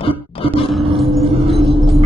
あっ!